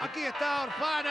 Aquí está Orfano.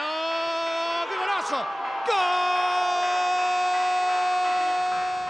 ¡Qué golazo! ¡Gol!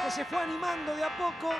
que se fue animando de a poco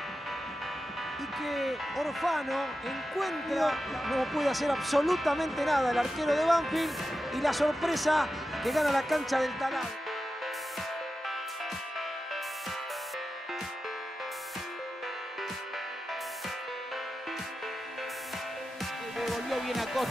y que Orfano encuentra, no puede hacer absolutamente nada el arquero de Banfield y la sorpresa que gana la cancha del Talar.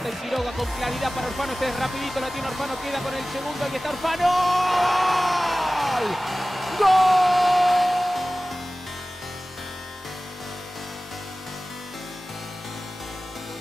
Devolvió bien a Costa y Quiroga con claridad para Orfano. Este es rapidito, la tiene Orfano, queda con el segundo. Ahí está Orfano. ¡Gol!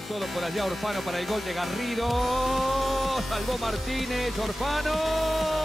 Todo por allá Orfano para el gol de Garrido. Salvó Martínez, Orfano.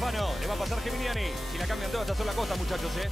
Orfano, le va a pasar Geminiani. Si la cambian todas, esta sola costa, muchachos, ¿eh?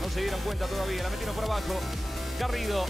No se dieron cuenta todavía. La metieron por abajo. Garrido.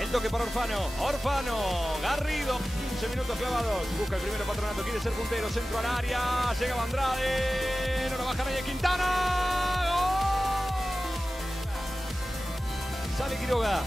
El toque para Orfano. Orfano. Garrido. 15 minutos clavados. Busca el primero patronato. Quiere ser puntero. Centro al área. Llega Andrade. No la baja nadie. Quintana. Sale Quiroga.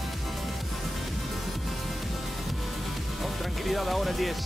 Con tranquilidad ahora el 10.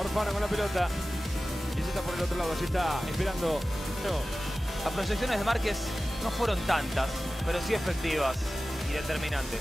Orfano con la pelota. Está por el otro lado. Allí está esperando. No. Las proyecciones de Márquez no fueron tantas, pero sí efectivas y determinantes.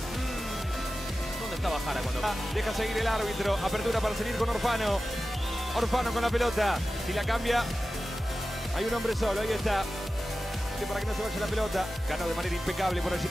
¿Dónde estaba Jara cuando.? Ah, Deja seguir el árbitro. Apertura para seguir con Orfano. Orfano con la pelota. Si la cambia, hay un hombre solo. Ahí está. Que Para que no se vaya la pelota. Ganó de manera impecable por allí.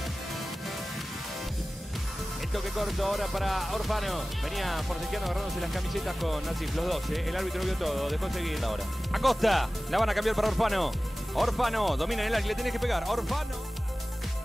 Toque corto ahora para Orfano. Venía forcejeando agarrándose las camisetas con Nasif, los dos. ¿eh? El árbitro vio todo. Dejó seguir ahora. Acosta. La van a cambiar para Orfano. Orfano. Domina en el área. Le tiene que pegar. Orfano.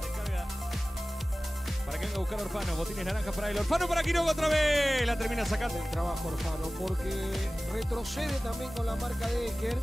Descarga. Para que venga a buscar a Orfano. Botines naranjas para él. Orfano para Quiroga otra vez. La termina sacando. El trabajo Orfano porque retrocede también con la marca de Eker.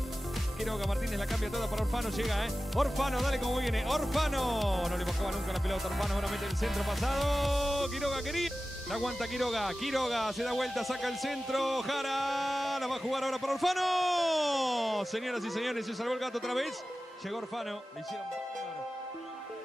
Quiroga Martínez la cambia toda para Orfano. Llega, ¿eh? Orfano, dale como viene. Orfano. No le bajaba nunca la pelota. Orfano ahora mete el centro pasado. Quiroga quería. La aguanta Quiroga. Quiroga se da vuelta, saca el centro. Jara. La va a jugar ahora para Orfano. Señoras y señores, se salvó el gato otra vez. Llegó Orfano. Le hicieron.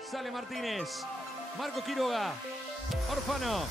Sale Martínez. Marco Quiroga. Orfano.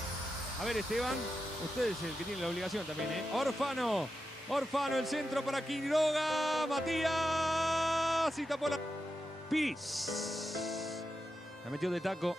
A ver, Esteban. Usted es el que tiene la obligación también, ¿eh? Orfano. Orfano, el centro para Quiroga. Matías. Y tapó la. Pis. La metió de taco.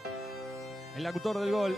El locutor del gol.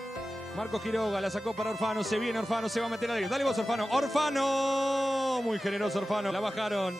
Marcos Quiroga la sacó para Orfano. Se viene Orfano, se va a meter a Dale vos, Orfano. Orfano. Muy generoso Orfano. La bajaron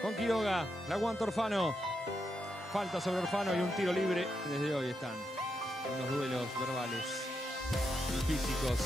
con Quiroga. La aguanta Orfano. Falta sobre Orfano y un tiro libre. Desde hoy están en los duelos verbales físicos.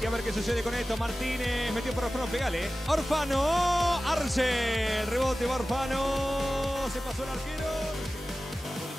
Y a ver qué sucede con esto. Martínez metió por Orfano. Pegale. Orfano. Arce. El rebote va Orfano. Se pasó el arquero.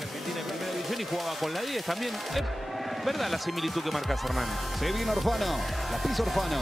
Argentina en primera división y jugaba con la 10 también. Es verdad la similitud que marca Hernán. Se viene Orfano. La pisa Orfano.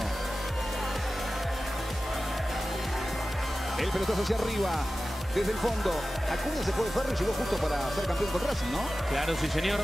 El pelotazo hacia arriba. Desde el fondo. Acuña se fue de ferro y llegó justo para ser campeón con Racing, ¿no? Claro, sí, señor.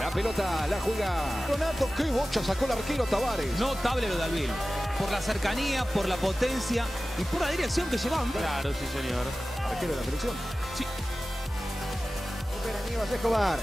La pelota la juega Donato. Qué bocha sacó el arquero Tavares. Notable lo de Albil. Por la cercanía, por la potencia y por la dirección que llevaban. Claro, sí, señor. Arquero de la selección. Recupera Aníbal Escobar.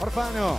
Orfano.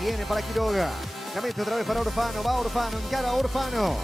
Viene para Quiroga. La mete otra vez para Orfano. Va Orfano. Encara a Orfano.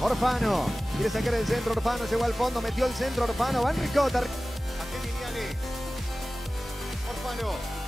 Orfano. Quiere sacar el centro. Orfano llegó al fondo. Metió el centro. Orfano. Va Enricota. A Geminiani. Orfano.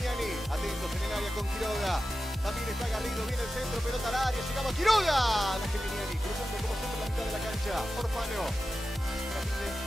El Geminiani. atentos en el área con Quiroga. También está Garrido, viene el centro, pelota al área, llegamos Quiroga. La Geminiani, cruzando como siempre la mitad de la cancha. Orfano.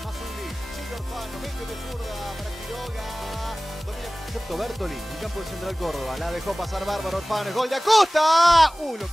Mazuli, sigue Orfano, mete de zurda para Quiroga. Domina excepto Bertoli, en campo de Central Córdoba. La dejó pasar Bárbaro Orfano, gol de Acosta. Uno.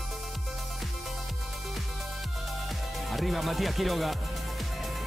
Arriba Matías Quiroga.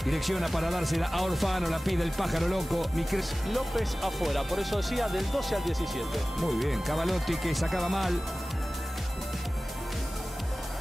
Direcciona para dársela a Orfano, la pide el pájaro loco. Micres. López afuera, por eso decía del 12 al 17. Muy bien, Cavalotti que sacaba mal.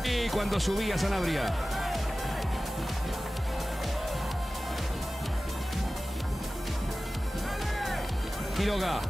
Y cuando subía Sanabria. Quiroga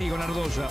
y Gonardosa.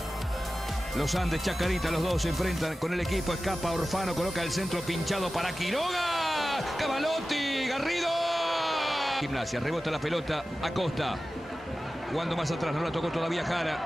Los Andes, Chacarita, los dos se enfrentan con el equipo. Escapa Orfano, coloca el centro pinchado para Quiroga. Cavalotti. Gimnasia, rebota la pelota. Acosta. Jugando más atrás, no la tocó todavía Jara.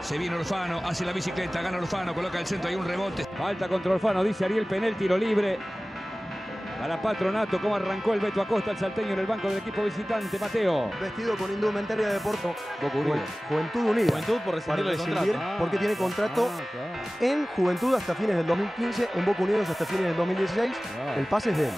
Se viene Orfano, hace la bicicleta, gana Orfano, coloca el centro, hay un rebote. Falta contra Orfano, dice Ariel Penel, tiro libre. Para Patronato, cómo arrancó el Beto Acosta, el salteño en el banco del equipo visitante, Mateo. Vestido con indumentaria de Porto. Boca Unida. Juventud Unida. Juventud por rescindir Para el rescindir, contrato. porque tiene contrato Ah, claro. en Juventud hasta fines del 2015, en Boca Unidos hasta fines del 2016. Claro. El pase es de él.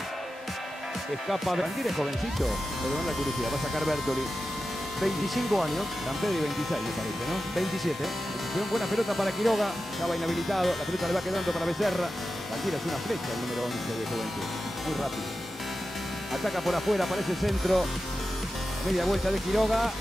Escapa Bandir es jovencito, perdón la curiosidad, va a sacar Bertoli. 25 años, y 26 me parece, ¿no? 27. Fue buena pelota para Quiroga, estaba inhabilitado, la pelota le va quedando para Becerra. Bandir es una flecha el número 11 de Juventud, muy rápido. Ataca por afuera, aparece centro. Media vuelta de Quiroga.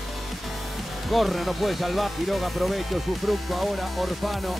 Corre, no puede salvar. Quiroga aprovecha su fruto ahora. Orfano.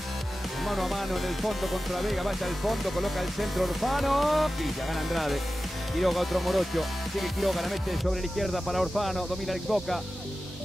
Mano a mano en el fondo contra Vega. Va hasta el fondo, coloca el centro Orfano. Villa, gana Andrade. Quiroga otro morocho. Sigue Quiroga, la mete sobre la izquierda para Orfano. Domina el Boca.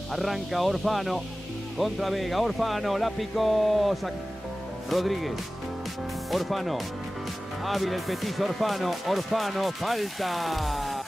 Arranca Orfano. Contra Vega. Orfano. La picó. Rodríguez. Orfano. Hábil el petizo Orfano. Orfano. Falta.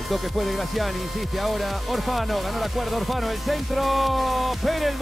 El toque fue de Graciani, insiste ahora Orfano, ganó la cuerda Orfano, el centro, Pérez.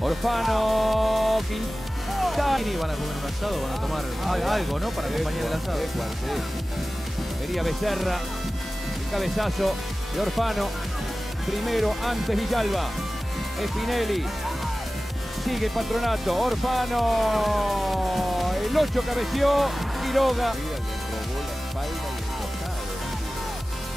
Orfano, Quintana. Van a comer un asado, van a tomar al- algo, ¿no? Para acompañar el asado. Venía Becerra, el cabezazo de Orfano. Primero antes Villalba, Spinelli. Sigue Patronato, Orfano. El 8 cabeció, Quiroga.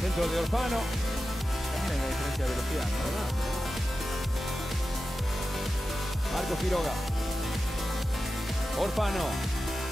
Centro de Orfano. También hay una diferencia de velocidad, ¿no? Marco Quiroga. Orfano.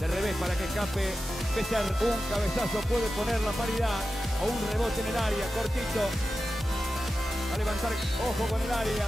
De revés para que escape Becer. Un cabezazo puede poner la paridad. O un rebote en el área. Cortito. A levantar. Ojo con el área.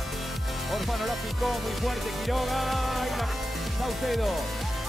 Orfano la picó muy fuerte. Quiroga. Saucedo.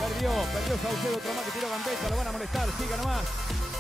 Perdió. Perdió Saucedo. Otro más que tiró Gambetta. Lo van a molestar. Siga nomás.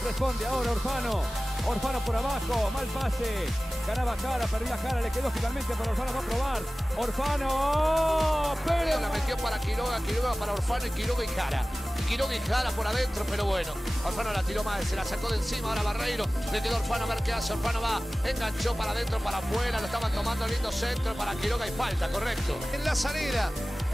Responde ahora Orfano. Orfano por abajo. Mal pase. Ganaba cara. Perdió la cara. Le quedó finalmente para Orfano. Va a probar. Orfano. Pérez. La metió para Quiroga, Quiroga para Orfano y Quiroga y Jara. Quiroga y Jara por adentro, pero bueno. Orfano la tiró mal, se la sacó de encima ahora Barreiro. Le quedó Orfano a ver qué hace. Orfano va, enganchó para adentro, para afuera. Lo estaban tomando lindo centro para Quiroga y falta, correcto. En la salida,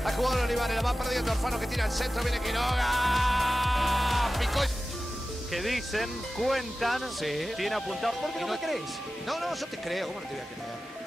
la jugadora Olivares la va perdiendo Orfano que tira al centro, viene Quiroga. Que dicen, cuentan, Sí. tiene apuntado. ¿Por qué no- me crees? No, no, yo te creo, ¿cómo no te voy a creer?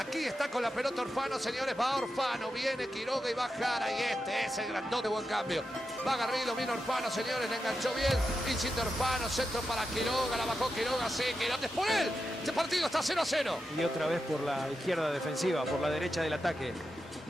Aquí está con la pelota Orfano, señores. Va Orfano, viene Quiroga y va Jara. Y este es el grandote, buen cambio. Va Garrido, viene Orfano, señores. Le enganchó bien. Insiste Orfano, centro para Quiroga. La bajó Quiroga, sí, Quiroga. Es por él. Este partido está 0 a 0. Y otra vez por la izquierda defensiva, por la derecha del ataque.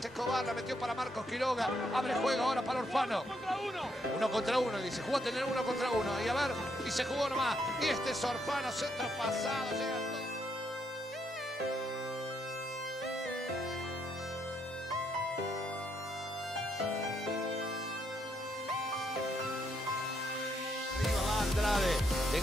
Escobar la metió para Marcos Quiroga. Abre juego ahora para Orfano. Uno contra uno, dice. Jugó a tener uno contra uno. Y a ver, y se jugó nomás. Y este es Orfano, centro pasado. Llega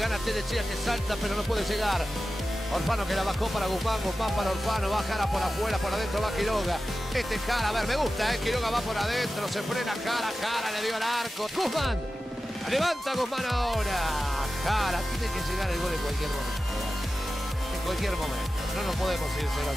gana Telechea que salta pero no puede llegar. Orfano que la bajó para Guzmán, Guzmán para Orfano, va Jara por afuera, por adentro va Quiroga. Este es Jara, a ver, me gusta, ¿eh? Quiroga va por adentro, se frena Jara, Jara le dio al arco. Guzmán, levanta Guzmán ahora. Jara, tiene que llegar el gol en cualquier momento. En cualquier momento, no nos podemos ir 0 a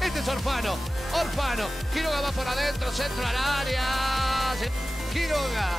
0. Este es Orfano, Orfano, Quiroga va por adentro, centro al área. Quiroga,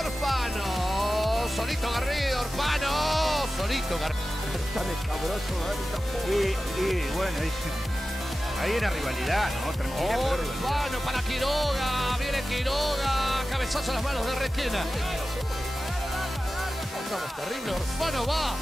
Orfano, solito Garrido, Orfano, Garrido. tan escabroso. Y, y bueno, dice, ahí era rivalidad, ¿no? Tranquila, pero rivalidad. Orfano para Quiroga. Viene Quiroga. Cabezazo a las manos de Requena. Estamos terrible. Orfano va.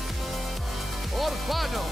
Orfano.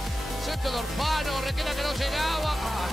Centro de Orfano. Requena que no llegaba. Ah,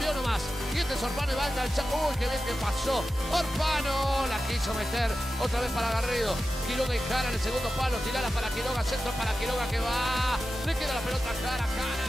Y nomás. Y este es Orfano y va a enganchar. Uy, qué bien que pasó. Orfano la quiso meter. Otra vez para Garrido. Quiroga y Jara en el segundo palo. Tirala para Quiroga. Centro para Quiroga que va. Le queda la pelota cara a cara.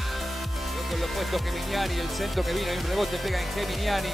Con lo puesto Geminiani, el centro que vino, hay un rebote, pega en Geminiani.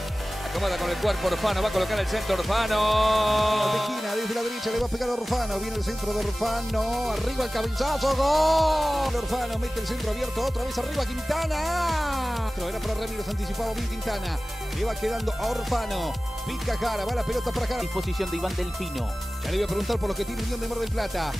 Acomoda con el cuerpo Orfano, va a colocar el centro De Orfano. esquina, desde la derecha le va a pegar a Orfano. Viene el centro de Orfano. Arriba el cabezazo. ¡Gol! Orfano mete el centro abierto. Otra vez arriba Quintana. Era para Ramiro. Se anticipaba bien Quintana. Le va quedando a Orfano. Pica Jara. Va la pelota para Jara. Disposición de Iván Delfino. Ya le voy a preguntar por los que tiene Unión de Mar del Plata.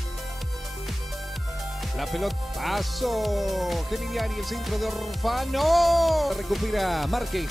La pelota. Paso. Geminiani. El centro de Orfano. Recupera Márquez.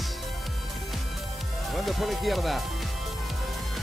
Jugando por la izquierda.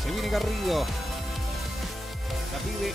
Se viene Garrido. La pide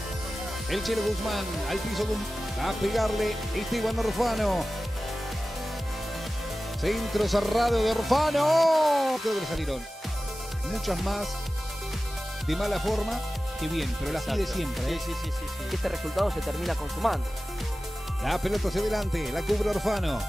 el Chelo Guzmán. Al piso. Va a pegarle Esteban Orfano. Centro cerrado de Orfano. Creo que le salieron muchas más de mala forma que bien, pero las pide siempre. ¿eh? Sí, sí, sí, sí. Este resultado se termina consumando. La pelota hacia adelante, la cubre Orfano.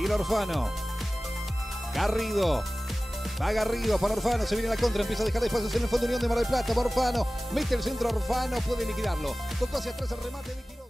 Y el Orfano. Garrido. Va Garrido para Orfano, se viene la contra, empieza a dejar espacios en el fondo Unión de Mar del Plata. Va Orfano, mete el centro Orfano, puede liquidarlo. Tocó hacia atrás el remate Quiroga.